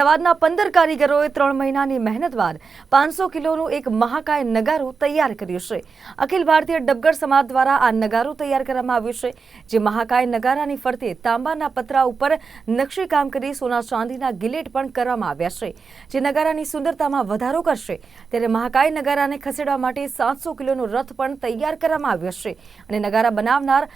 અમદાવાદના પંદર કારીગરોએ ત્રણ મહિનાની મહેનત બાદ પાંચસો કિલોનું એક મહાકાય નગારું તૈયાર કર્યું છે. અખિલ ભારતીય ડબગર સમાજ દ્વારા આ નગારું તૈયાર કરવામાં આવ્યું છે, જે મહાકાય નગારાની ફરતે તાંબાના પતરા ઉપર નકશીકામ કરી સોના ચાંદીના ગિલેટ પણ કરવામાં આવ્યા છે. જે નગારાની સુંદરતામાં વધારો કરશે, ત્યારે મહાકાય નગારાને ખસેડવા માટે સાતસો કિલોનો રથ પણ તૈયાર કરવામાં આવ્યો છે અને નગારા બનાવનાર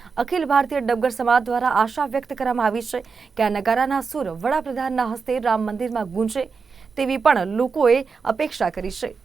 અખિલ ભારતીય ડબગર સમાજ દ્વારા આશા વ્યક્ત કરવામાં આવી છે કે આ નગારાના સુર વડાપ્રધાનના હસ્તે રામ મંદિરમાં ગુંજે તેવી પણ લોકોએ અપેક્ષા કરી છે.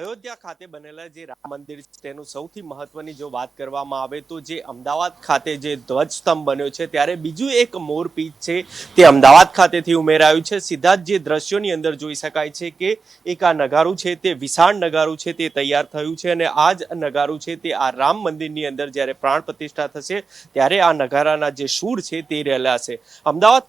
અયોધ્યા ખાતે બનેલા જે રામ મંદિર છે, તેનું સૌથી મહત્વની જો વાત કરવામાં આવે તો જે અમદાવાદ ખાતે જે ધ્વજસ્તંભ બન્યો છે, ત્યારે બીજું એક મોરપીચ છે, તે અમદાવાદ ખાતેથી ઉમેરાયું છે. સીધા જ જે દ્રશ્યોની અંદર જોઈ શકાય છે કે એક આ નગારું છે, તે વિશાળ નગારું છે, તે તૈયાર થયું છે અને આ જ નગારું છે, તે આ રામ મંદિરની અંદર જ્યારે પ્રાણ પ્રતિષ્ઠા થશે, ત્યારે આ નગારાના જે સૂર છે, તે રહેલાશે અમદાવાદ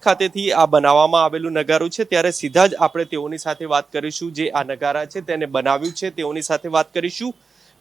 ખાતેથી આ બનાવવામાં આવેલું નગારું છે, ત્યારે સીધા જ આપણે તેઓની સાથે વાત કરીશું જે આ નગારા છે, તેને બનાવ્યું છે તેઓની સાથે વાત કરીશું.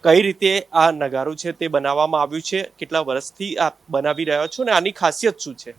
કઈ રીતે આ નગારું છે તે બનાવવામાં આવ્યું છે? કેટલા વર્ષથી આ બનાવી રહ્યા છો? અને આની ખાસિયત શું છે.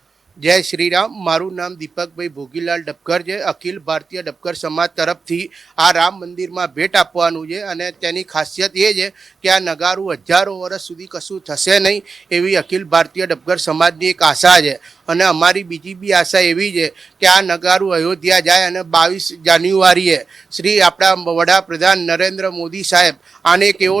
જય શ્રી રામ મારું નામ દીપકભાઈ ભોગીલાલ ડબકર છે, અખિલ ભારતીય ડબકર સમાજ તરફથી આ રામ મંદિરમાં ભેટ આપવાનું છે અને તેની ખાસિયત એ છે કે આ નગારું હજારો વર્ષ સુધી કશું થશે નહીં એવી અખિલ ભારતીય ડબકર સમાજની એક આશા છે. અને અમારી બીજી બી આશા એવી છે કે આ નગારું અયોધ્યા જાય અને બાવીસ જાન્યુઆરીએ શ્રી આપણા વડાપ્રધાન નરેન્દ્ર મોદી સાહેબ આને એક એવો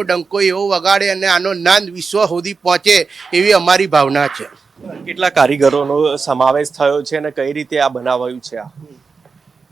ડંકો એવો વગાડે અને આનો નાંદ વિશ્વ સુધી પહોંચે એવી અમારી ભાવના છે. કેટલા કારીગરોનો સમાવેશ થયો છે અને કઈ રીતે આ બનાવાયું છે આ?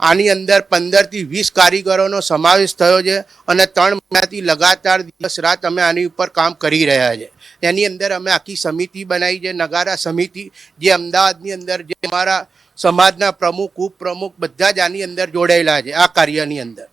આની અંદર પંદરથી વીસ કારીગરોનો સમાવેશ થયો છે અને ત્રણ મહિનાથી લગાતાર દિવસ રાત અમે આની ઉપર કામ કરી રહ્યા છે. એની અંદર અમે આખી સમિતિ બનાવી છે નગારા સમિતિ જે અમદાવાદની અંદર જે અમારા સમાજના પ્રમુખ ઉપપ્રમુખ બધા જ આની અંદર જોડાયેલા છે આ કાર્યની અંદર.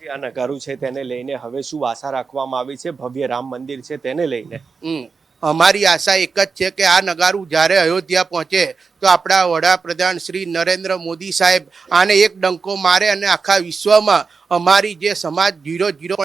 જે આ નગારું છે તેને લઈને હવે શું આશા રાખવામાં આવી છે? ભવ્ય રામ મંદિર છે તેને લઈને. હમ. અમારી આશા એક જ છે કે આ નગારું જ્યારે અયોધ્યા પહોંચે તો આપણા વડાપ્રધાન શ્રી નરેન્દ્ર મોદી સાહેબ આને એક ડંકો મારે અને આખા વિશ્વમાં અમારી જે સમાજ ઝીરો જીરો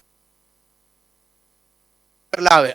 લાવે.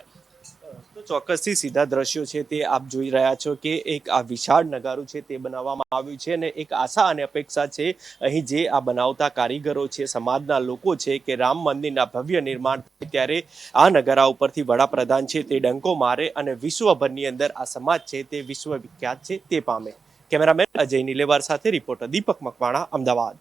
ચોક્કસથી સીધા દ્રશ્યો છે તે આપ જોઈ રહ્યા છો કે એક આ વિશાળ નગારું છે તે બનાવવામાં આવ્યું છે અને એક આશા અને અપેક્ષા છે અહીં જે આ બનાવતા કારીગરો છે, સમાજના લોકો છે કે રામ મંદિરના ભવ્ય નિર્માણ થાય ત્યારે આ નગારા ઉપરથી વડાપ્રધાન છે તે ડંકો મારે અને વિશ્વભરની અંદર આ સમાજ છે તે વિશ્વ વિખ્યાત છે તે પામે. કેમેરામેન અજય નિલેવાર સાથે રિપોર્ટર દીપક મકવાણા, અમદાવાદ.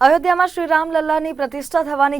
અયોધ્યામાં શ્રી રામલલ્લાની પ્રતિષ્ઠા થવાની